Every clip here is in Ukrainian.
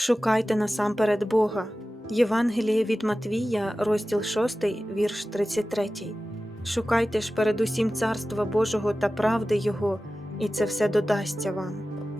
Шукайте насамперед Бога. Євангеліє від Матвія, розділ 6, вірш 33. Шукайте ж передусім царства Божого та правди Його, і це все додасться вам.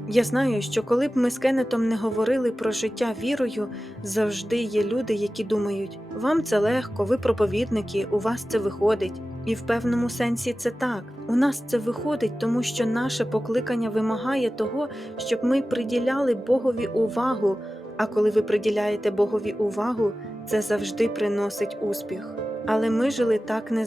Я знаю, що коли б ми з Кеннетом не говорили про життя вірою, завжди є люди, які думають: вам це легко, ви проповідники, у вас це виходить. І в певному сенсі це так. У нас це виходить, тому що наше покликання вимагає того, щоб ми приділяли Богові увагу. А коли ви приділяєте Богові увагу, це завжди приносить успіх. Але ми жили так не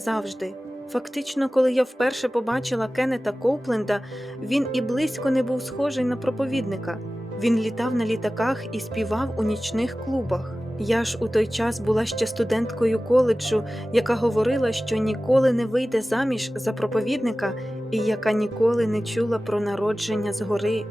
завжди. Фактично, коли я вперше побачила Кеннета Коупленда, він і близько не був схожий на проповідника. Він літав на літаках і співав у нічних клубах. Я ж у той час була ще студенткою коледжу, яка говорила, що ніколи не вийде заміж за проповідника і яка ніколи не чула про народження згори.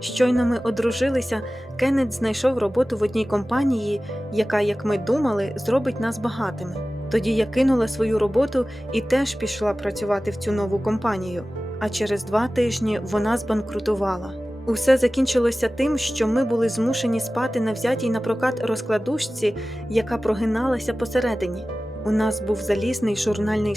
Щойно ми одружилися, Кеннет знайшов роботу в одній компанії, яка, як ми думали, зробить нас багатими. Тоді я кинула свою роботу і теж пішла працювати в цю нову компанію. А через два тижні вона збанкрутувала. Усе закінчилося тим, що ми були змушені спати на взятій на прокат розкладушці, яка прогиналася посередині. У нас був залізний журнальний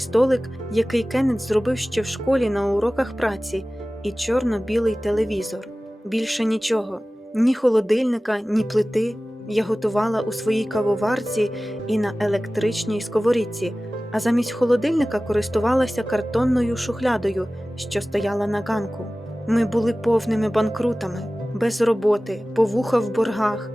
столик, який Кеннет зробив ще в школі на уроках праці, і чорно-білий телевізор. Більше нічого, ні холодильника, ні плити. Я готувала у своїй кавоварці і на електричній сковорідці, а замість холодильника користувалася картонною шухлядою, що стояла на ганку. Ми були повними банкрутами, без роботи, повуха в боргах.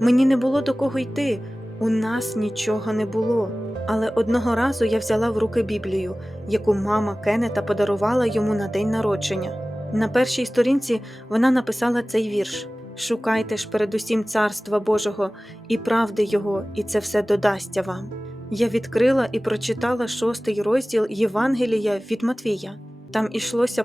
Мені не було до кого йти, у нас нічого не було. Але одного разу я взяла в руки Біблію, яку мама Кеннета подарувала йому на день народження. На першій сторінці вона написала цей вірш: Шукайте ж передусім царства Божого і правди Його, і це все додасться вам. Я відкрила і прочитала шостий розділ Євангелія від Матвія. Там ішлося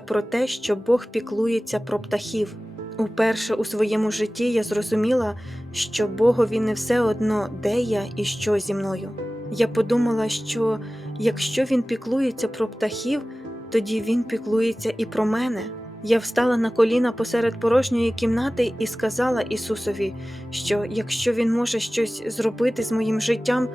про те, що Бог піклується про птахів. Уперше у своєму житті я зрозуміла, що Богові не все одно, де я і що зі мною. Я подумала, що якщо він піклується про птахів, тоді він піклується і про мене. Я встала на коліна посеред порожньої кімнати і сказала Ісусові, що якщо він може щось зробити з моїм життям,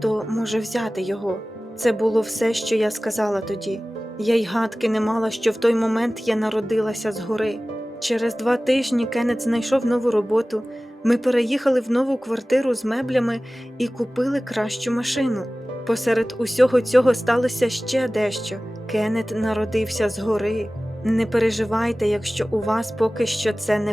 то може взяти його. Це було все, що я сказала тоді. Я й гадки не мала, що в той момент я народилася згори. Через два тижні Кеннет знайшов нову роботу. Ми переїхали в нову квартиру з меблями і купили кращу машину. Посеред усього цього сталося ще дещо. Кеннет народився згори. Не переживайте, якщо у вас поки що це не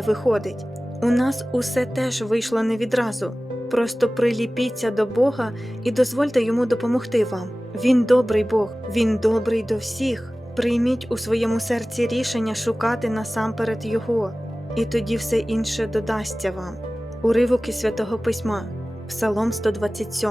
виходить. У нас усе теж вийшло не відразу. Просто приліпіться до Бога і дозвольте йому допомогти вам. Він добрий Бог, він добрий до всіх. Прийміть у своєму серці рішення шукати насамперед Його, і тоді все інше додасться вам. Уривок із святого письма, Псалом 127,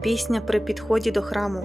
пісня при підході до храму.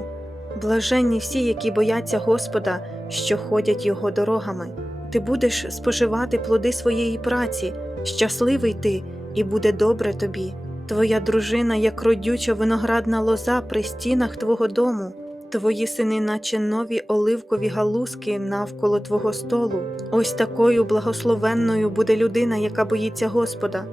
Блаженні всі, які бояться Господа, що ходять Його дорогами. Ти будеш споживати плоди своєї праці, щасливий ти, і буде добре тобі. Твоя дружина, як родюча виноградна лоза при стінах твого дому, твої сини, наче нові оливкові галузки навколо твого столу. Ось такою благословенною буде людина, яка боїться Господа.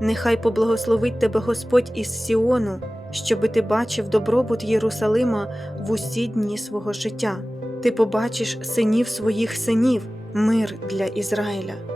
Нехай поблагословить тебе Господь із Сіону, щоби ти бачив добробут Єрусалима в усі дні свого життя. Ти побачиш синів своїх синів, мир для Ізраїля.